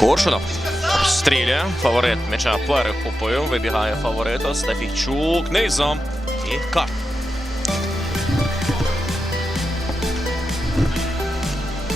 Коршунов стріляє. Фаворит м'яча перехопив. Вибігає фаворит. Стафійчук низом. І кар.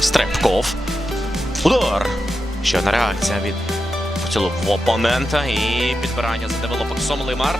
Стрепков. Удар. Ще одна реакція від поцілунку опонента. І підбирання за девелопексом Лимар.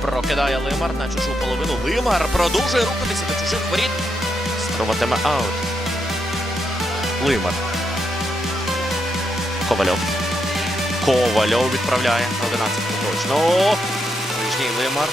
Прокидає Лимар на чужу половину. Лимар продовжує рухатися до чужих воріт. Спробуватиме аут. Лимар. Ковальов. Ковальов відправляє на 11 точно. Ближній Лимар.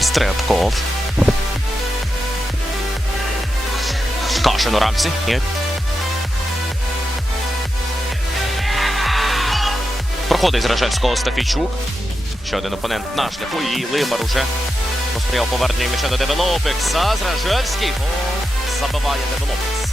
Стрепков. Кашин у рамці. Ні. Проходить з Рожевського Стафійчук. Ще один опонент на шляху. І Лимар уже посприяв поверненню м'яча до Девелопекса. Зражевський. Забиває Девелопекс.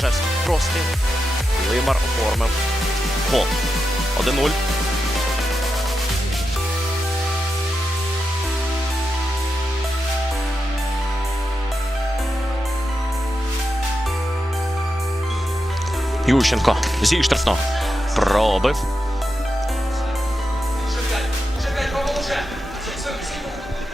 Зражевський простріл. Лимар оформив гол. 1-0. Ющенко зі штрафного. Пробив.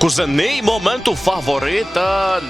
Кузений моменту фаворита.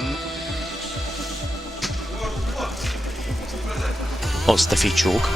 Остафійчук.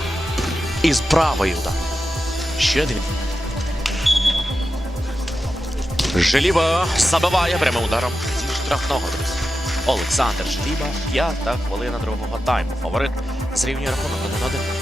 Із правої удар. Ще один. Желіба забиває прямим ударом штрафного, друзі. Олександр Желіба, п'ята хвилина другого тайму. Фаворит зрівнює рахунок 1-1.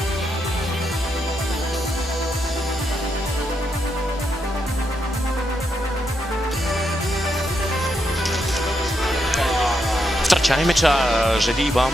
Втрачає м'яча Желіба.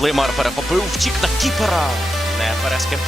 Лимар перехопив, втік на кіпера. Не Пересків.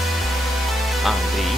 Андрій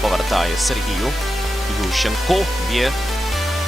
повертає Сергію. Ющенко б'є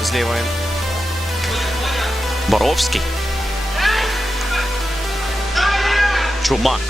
з лівої. Боровський. Чумак.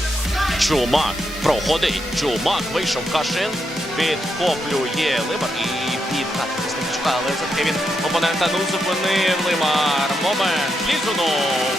Чумак. Проходить. Чумак. Вийшов Кашин. Підхоплює Лимар і підкатить Степчука. Але все-таки він опонента ну зупинив Лимар. Момент. Лізунов.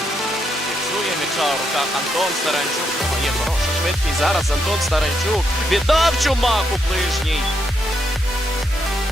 Фіксує м'яча в руках Антон Старанчук. Є хороша швидкість. Зараз Антон Старанчук віддав Чумаку ближній.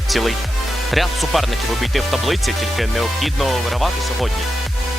Цілий ряд суперників обійти в таблиці, тільки необхідно виривати сьогодні,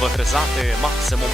вигризати максимум.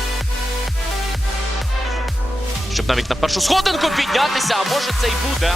Щоб навіть на першу сходинку піднятися, а може це й буде.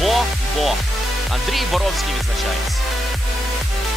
Бо, бо. Андрій Боровський відзначається.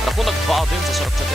Рахунок 2-1 за 44.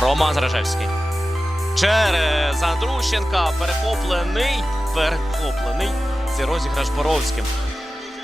Роман Зражевський. Через Андрущенка перехоплений. Перехоплений. Це розіграш Боровським.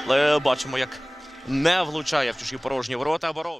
Але бачимо, як не влучає в чужі порожні ворота Боровський.